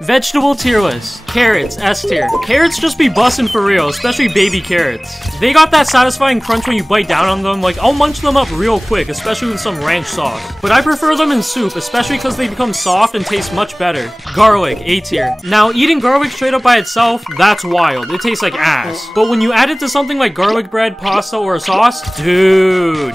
Vegetable tier list. Carrots, S tier. Carrots just be bussin' for real, especially baby carrots. They got that satisfying crunch when you bite down on them, like I'll munch them up real quick, especially with some ranch sauce. But I prefer them in soup, especially because they become soft and taste much better. Garlic, A tier. Now, eating garlic straight up by itself, that's wild. It tastes like ass. But when you add it to something like garlic bread, pasta, or a sauce, dude,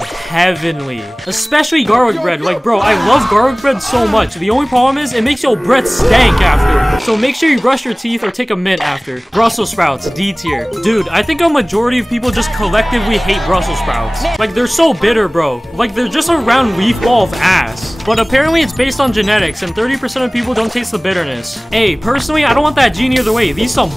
heavenly. Especially garlic bread. Like, bro, I love garlic bread so much. The only problem is it makes your breath stank after. So make sure you brush your teeth or take a mint after. Brussels sprouts, D tier. Dude, I think a majority of people just collectively hate Brussels sprouts. Like, they're so bitter, bro. Like, they're just a round leaf ball of ass. But apparently it's based on genetics, and 30% of people don't taste the bitterness. Hey, personally, I don't want that genie either way. These some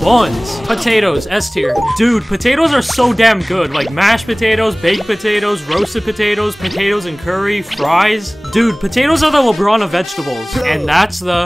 buns. Potatoes, S tier. Dude, potatoes are so damn good. Like, mashed potatoes, baked potatoes, roasted potatoes, potatoes and curry, fries. Dude, potatoes are the LeBron of vegetables. And that's the...